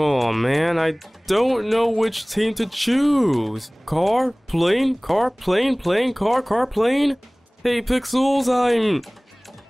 Oh man, I don't know which team to choose. Car, plane, car, plane, plane, car, car, plane? Hey Pixels, I'm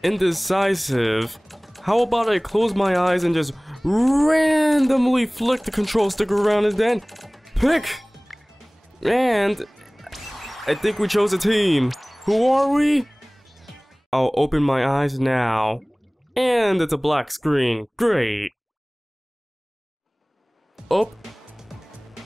indecisive. How about I close my eyes and just randomly flick the control stick around and then pick? And I think we chose a team. Who are we? I'll open my eyes now. And it's a black screen. Great. Oh.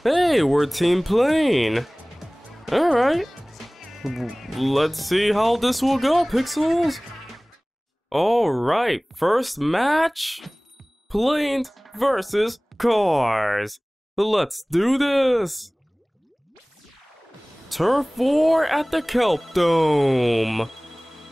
Hey, we're Team Plane. Alright. Let's see how this will go, Pixels. Alright, first match. Planes versus cars. Let's do this. Turf War at the Kelp Dome.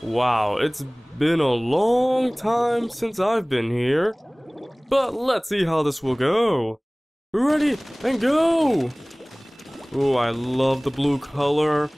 Wow, it's been a long time since I've been here. But let's see how this will go. Ready and go! Oh, I love the blue color.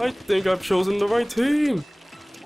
I think I've chosen the right team.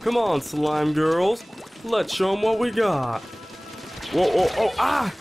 Come on, slime girls. Let's show them what we got. Whoa, oh, oh, ah!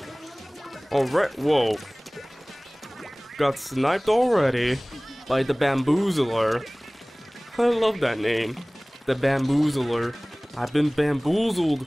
Alright, whoa. Got sniped already by the bamboozler. I love that name. The bamboozler. I've been bamboozled.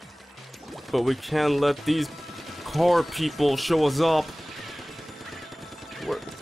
But we can't let these car people show us up.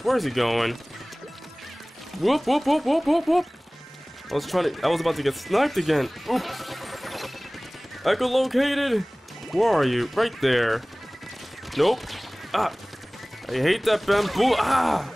Where, where's he going? Whoop, whoop, whoop, whoop, whoop, whoop. I was trying to, I was about to get sniped again. Oop. Echolocated. Where are you? Right there. Nope. Ah. I hate that bamboo. Ah.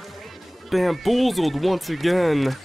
Bamboozled once again.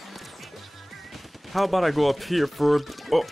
How about I go up here for, oh.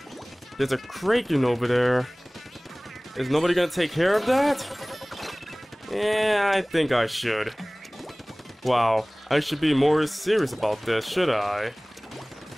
There's a Kraken over there. Is nobody gonna take care of that? Yeah, I think I should. Wow, I should be more serious about this, should I?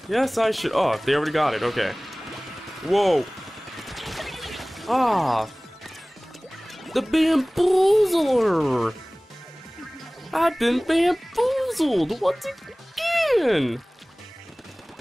Yes, I should. Oh, they already got it. Okay. Whoa. Ah. The bamboozler. I've been bamboozled once again.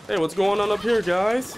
Hey, what's going on up here, guys?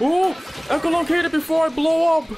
Oh, echolocated before I blow up.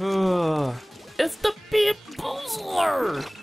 Uh, it's the bamboozler.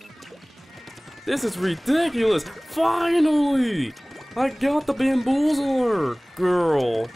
This is ridiculous! Finally! I got the bamboozler! Girl!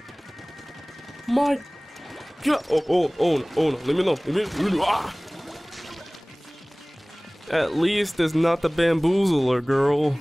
My god! Oh, oh, oh, oh, no. let me know. Let me, ah! At least it's not the bamboozler, girl.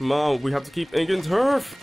On, we have to keep inking turf!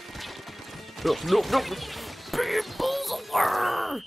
No, no, no! Bamboozler!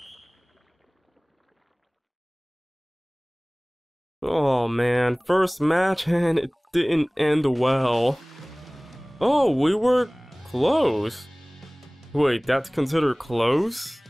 Oh man, first match and it didn't end well. Oh, we were close. Wait, that's considered close?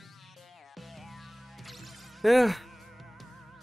Yeah,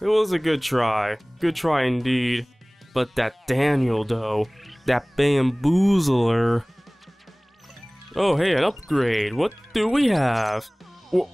it was a good try. Good try indeed. But that Daniel though, that bamboozler. Oh hey, an upgrade. What do we have? Wh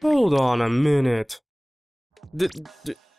Hold on a minute. Did,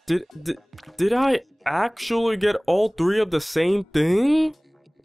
did, did, did, I actually get all three of the same thing?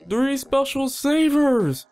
Three special savers!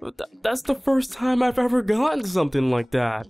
Th that's the first time I've ever gotten something like that.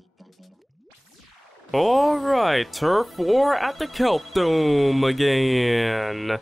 Alright, Turf War at the Kelp Dome again.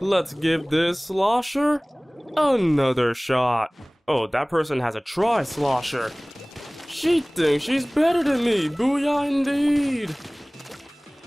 Let's give this slosher another shot. Oh, that person has a tri-slosher. She thinks she's better than me, booyah indeed.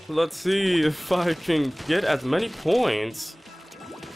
Let's see if I can get as many points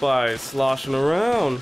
by sloshing around.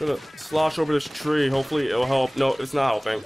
I'm Gonna slosh over this tree. Hopefully it'll help. No, it's not helping.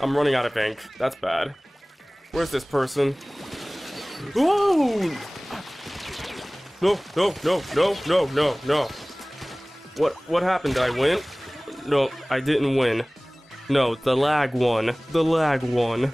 I'm running out of ink. That's bad. Where's this person? Whoa! No, no, no, no, no, no, no. What what happened? Did I win? No, I didn't win. No, the lag won. The lag won.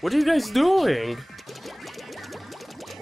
What are you guys doing?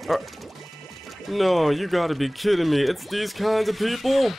Are... No, you gotta be kidding me. It's these kinds of people?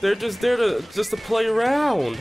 They're just there to just to play around.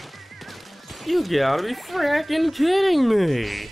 You gotta be fracking kidding me.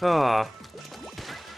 Ah.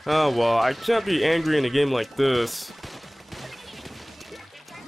Oh well, I can't be angry in a game like this.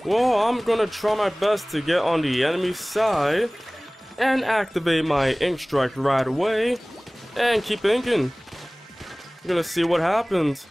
Well, I'm gonna try my best to get on the enemy side and activate my ink strike right away and keep inking. I'm gonna see what happens.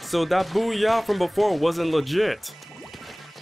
So that booyah from before wasn't legit.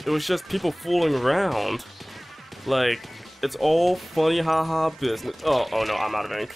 It was just people fooling around. Like, it's all funny haha business. Oh, oh no, I'm out of ink.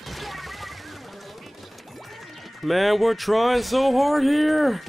Man, we're trying so hard here.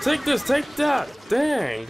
Take this, take that. Dang.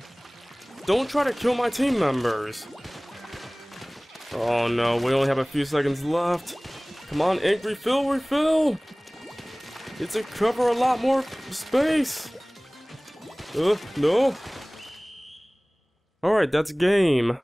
Don't try to kill my team members. Oh no, we only have a few seconds left. Come on, ink refill, refill. It's to cover a lot more space. Uh, no. Alright, that's game.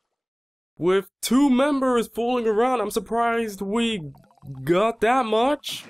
With two members fooling around, I'm surprised we got that much.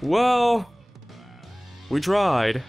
Well, we tried.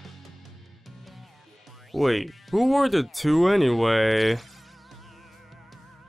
Wait, who were the two anyway?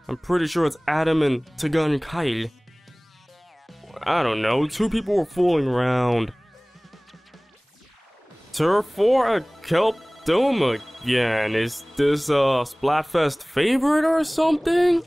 I'm pretty sure it's Adam and Tagun Kyle. I don't know, two people were fooling around. Turf War a kelp Dome again. Is this a Splatfest favorite or something?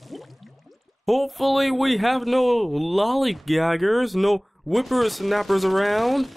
Hopefully we have no lollygaggers, no whippersnappers around.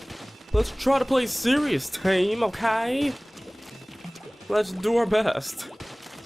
Let's try to play serious team, okay? Let's do our best.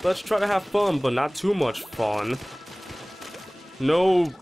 Let's try to have fun, but not too much fun. No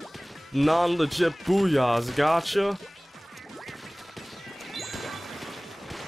non-legit booyahs, gotcha?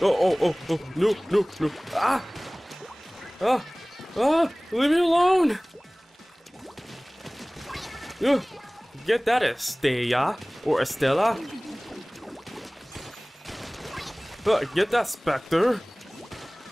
Oh, oh, oh, oh, no, no, no. Ah! Ah! Ah! Leave me alone! Uh, get that, Estella. Or Estella. Uh, get that, Spectre.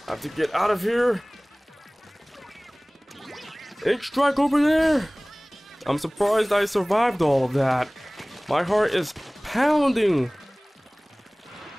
I have to get out of here. Ink strike over there! I'm surprised I survived all of that. My heart is pounding.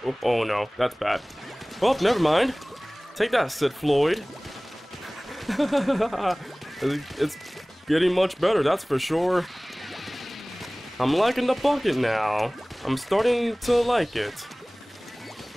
Oh, oh no, that's bad. Well, never mind. Take that, Sid Floyd. it's getting much better, that's for sure. I'm liking the bucket now. I'm starting to like it.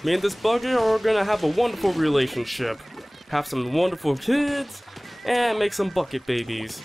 Me and this bucket are gonna have a wonderful relationship. Have some wonderful kids, and make some bucket babies.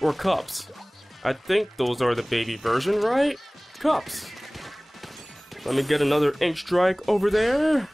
Or cups. I think those are the baby version, right? Cups. Let me get another ink strike over there.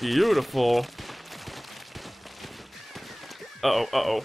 Beautiful. Uh-oh, uh-oh.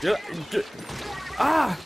Get, get, ah!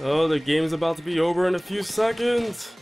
Oh, the game's about to be over in a few seconds.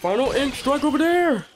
Final ink strike over there!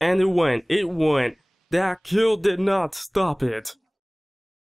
And it went, it went. That kill did not stop it.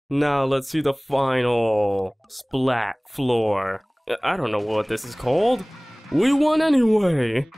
Now let's see the final splat floor. I don't know what this is called. We won anyway!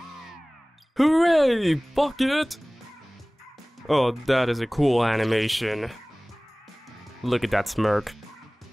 Hooray! Bucket! Oh, that is a cool animation. Look at that smirk.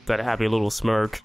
That happy little smirk.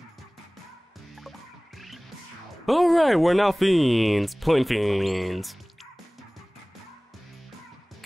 Alright, we're now fiends. Point fiends.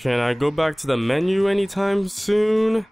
Can I go back to the menu anytime soon?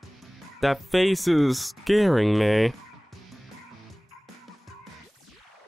That face is scaring me.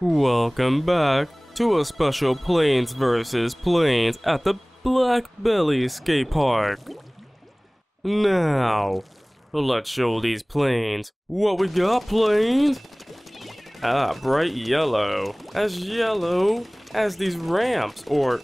Welcome back to a special Planes versus Planes at the Black Belly Skate Park. Now, let's show these planes what we got, planes. Ah, bright yellow. As yellow as these ramps, or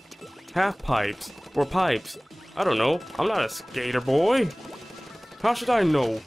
half pipes, or pipes. I don't know, I'm not a skater boy. How should I know?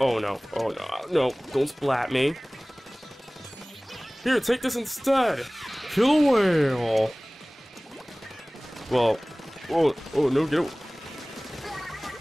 Oh no, oh no, no, don't splat me. Here, take this instead. Kill a whale. Well, oh, oh no, get away.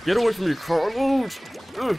Get away from me, Carlos. Ugh.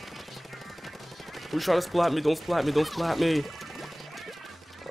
Who's trying to splat me? Don't splat me, don't splat me.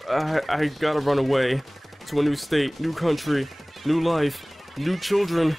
I, I gotta run away to a new state, new country, new life, new children.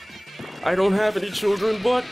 I don't have any children, but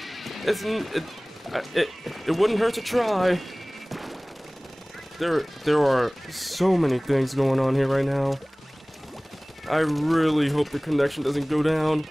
it's, it, uh, it, it wouldn't hurt to try. There, there are so many things going on here right now. I really hope the connection doesn't go down.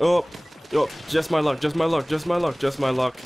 Oh, oh, just my luck, just my luck, just my luck, just my luck.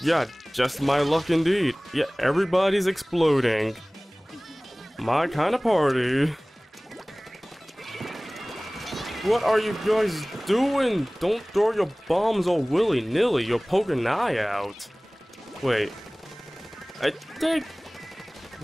Yeah, just my luck indeed. Yeah, everybody's exploding. My kind of party. What are you guys doing? Don't throw your bombs all willy-nilly. You'll poke an eye out. Wait. I think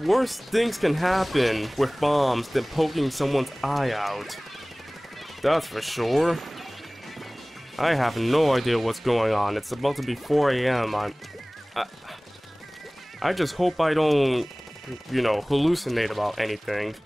worse things can happen with bombs than poking someone's eye out. That's for sure. I have no idea what's going on. It's about to be 4 a.m. I'm... I, I just hope I don't, you know, hallucinate about anything.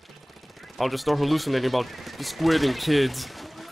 I'll just start hallucinating about squid and kids.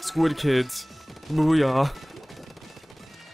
Squid kids. Booyah.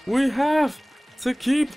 We have to keep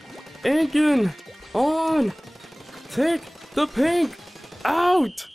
inking on. Take the pink out.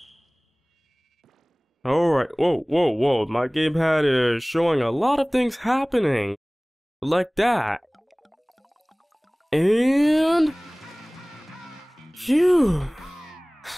Alright, whoa, whoa, whoa. My gamepad is showing a lot of things happening. Like that. And... Phew.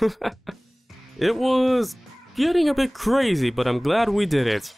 it was getting a bit crazy, but I'm glad we did it.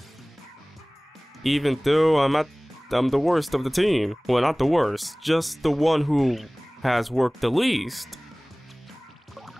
Even though I'm at I'm the worst of the team. Well, not the worst, just the one who has worked the least.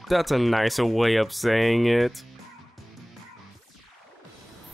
That's a nicer way of saying it.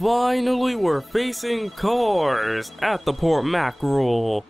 Finally, we're facing cars at the Port Mackerel.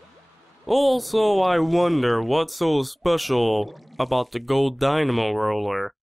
Also, I wonder what's so special about the Gold Dynamo Roller.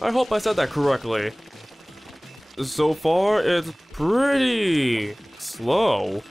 I hope I said that correctly. So far, it's pretty slow.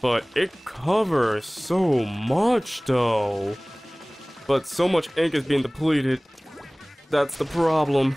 But it covers so much though. But so much ink is being depleted. That's the problem.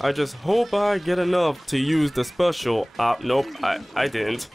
I just hope I get enough to use the special. Uh, nope, I, I didn't.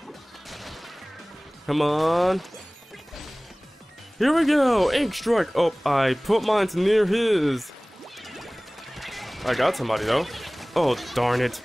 Come on. Here we go, ink strike. Oh, I put mine near his. I got somebody though. Oh, darn it.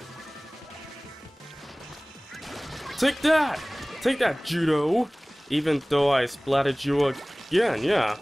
Take that! Take that, Judo! Even though I splatted you again, yeah.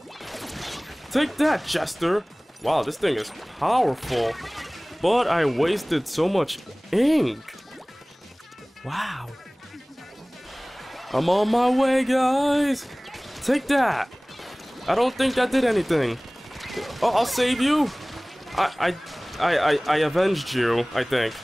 Take that, Jester! Wow, this thing is powerful. But I wasted so much ink. Wow. I'm on my way, guys! Take that! I don't think that did anything. Oh, I'll save you! I, I I, I, I avenged you, I think.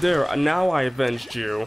There, now I avenged you.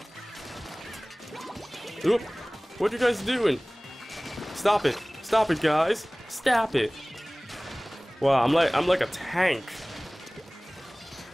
Oop, what are you guys doing? Stop it, stop it guys, stop it. Wow, I'm like, I'm like a tank.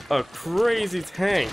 A crazy tank.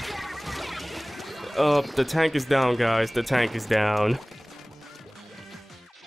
Uh, the tank is down guys, the tank is down.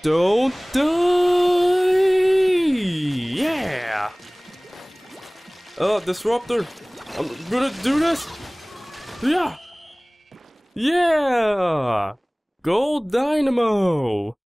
Don't die! Uh, Disruptor. I'm gonna do this. Yeah. Yeah. Gold Dynamo.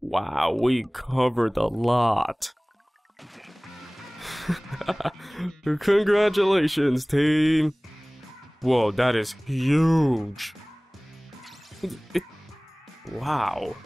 Wow, we covered a lot. Congratulations, team. Whoa, that is huge. Wow.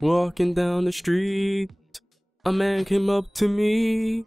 Walking down the street, a man came up to me.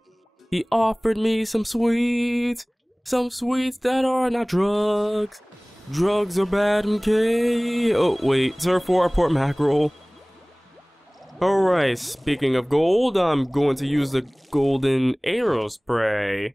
He offered me some sweets, some sweets that are not drugs. Drugs are bad, MK. Oh, wait, sir, for our port mackerel. Alright, speaking of gold, I'm going to use the golden Aerospray.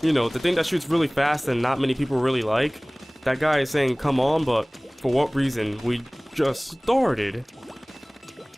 You know, the thing that shoots really fast and not many people really like. That guy is saying come on, but for what reason? We just started.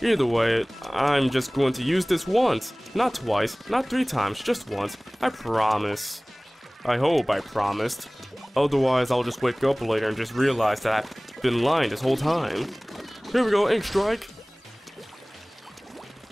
Either way, I'm just going to use this once. Not twice, not three times, just once. I promise. I hope I promised. Otherwise, I'll just wake up later and just realize that I've been lying this whole time. Here we go, Ink Strike.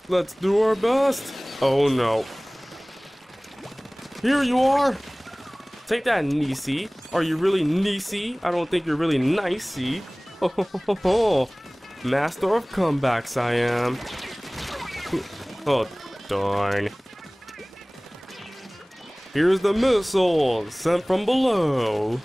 Let's do our best. Oh no. Here you are. Take that, Nisi. Are you really Nisi? I don't think you're really nicey. Oh, ho, ho, ho. Master of comebacks I am. Oh, darn. Here's the missile sent from below.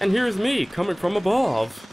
And here's me coming from above.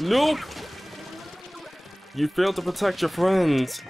Nope! You failed to protect your friends.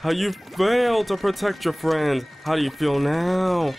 How you failed to protect your friends. How do you feel now?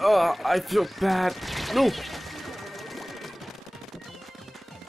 Uh, I feel bad. No!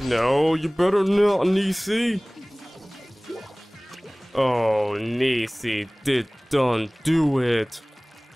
No, you better not, Nisi. Oh, Nisi, did don't do it.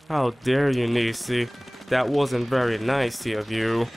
How dare you, Nisi. That wasn't very nice of you.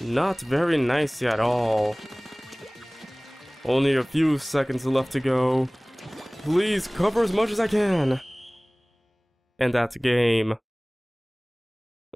Not very nice at all. Only a few seconds left to go. Please cover as much as I can. And that's game.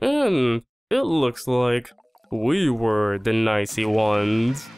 And it looks like we were the nicey ones.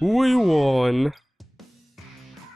We won.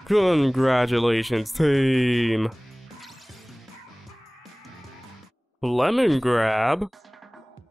Congratulations, team. Lemon grab?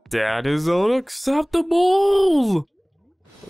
That is unacceptable!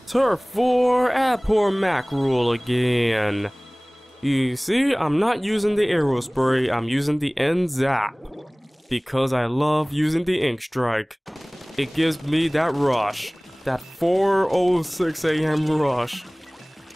Turf War at Port Mackerel again. You see, I'm not using the Aerospray, I'm using the N-ZAP. Because I love using the ink strike. It gives me that rush. That 4.06 a.m. rush.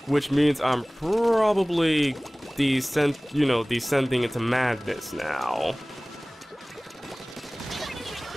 Which means I'm probably descent, you know, descending into madness now.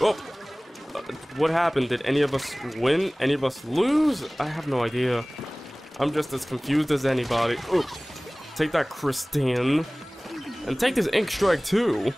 Oh! Uh, what happened? Did any of us win? Any of us lose? I have no idea. I'm just as confused as anybody. Oh! Take that, Christine. And take this Ink Strike, too.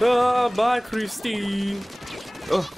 Ah, bye, Christine. Oh.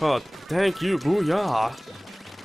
oh, thank you, Booyah,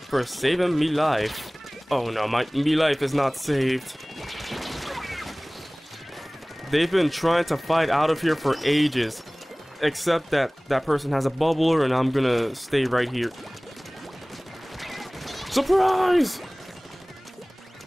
for saving me life. Oh no, my me life is not saved. They've been trying to fight out of here for ages. Except that that person has a bubbler and I'm gonna stay right here. Surprise!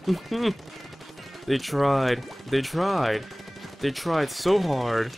they tried. They tried. They tried so hard.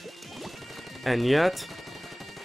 And yet,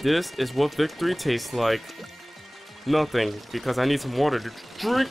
this is what victory tastes like. Nothing, because I need some water to drink.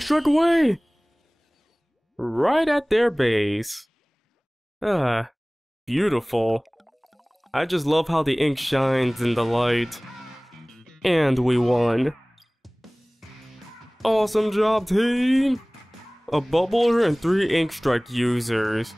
Struck away! Right at their base. Ah, beautiful. I just love how the ink shines in the light. And we won. Awesome job, team! A bubbler and three ink strike users.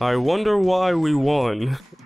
I wonder why we won.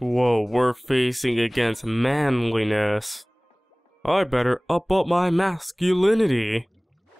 Whoa, we're facing against manliness. I better up up my masculinity.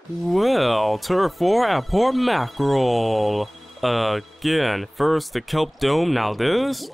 Well, turf War at Port Mackerel. Again, first the Kelp Dome, now this?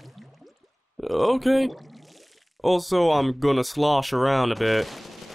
Okay. Also, I'm gonna slosh around a bit,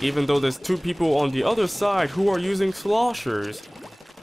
even though there's two people on the other side who are using sloshers.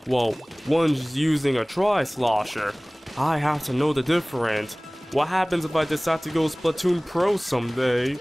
Well, one's using a tri-slosher. I have to know the difference. What happens if I decide to go Splatoon Pro someday?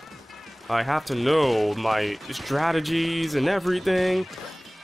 I have to know my strategies and everything.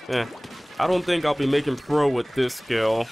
Eh, I don't think I'll be making pro with this skill.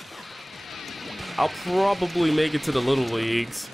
I'll probably make it to the Little Leagues.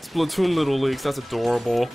Splatoon Little Leagues, that's adorable.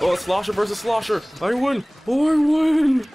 Oh, Slosher versus Slosher! I win! Oh, I win!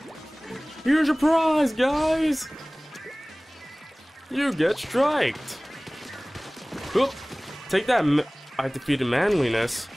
Here's your prize, guys! You get striked! Oop! Take that I defeated manliness.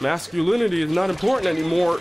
Masculinity is not important anymore.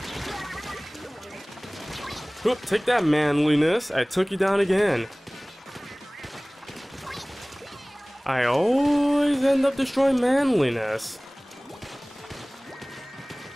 Oop, take that manliness. I took you down again. I always end up destroying manliness.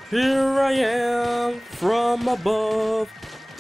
Here I am from above,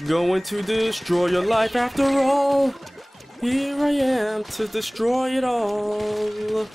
going to destroy your life after all. Here I am to destroy it all.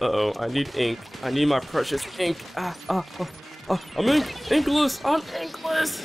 Uh-oh, I need ink. I need my precious ink. Ah, ah, ah, ah. I'm ink inkless. I'm inkless.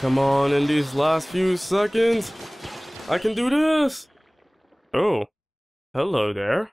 Come on, in these last few seconds, I can do this. Oh, hello there.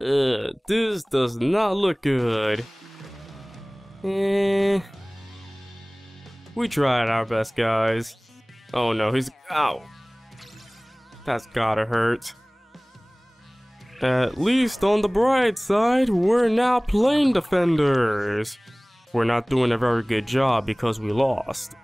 Uh, this does not look good. Eh. We tried our best, guys. Oh no, he's- ow! That's gotta hurt. At least on the bright side, we're now plane defenders. We're not doing a very good job because we lost.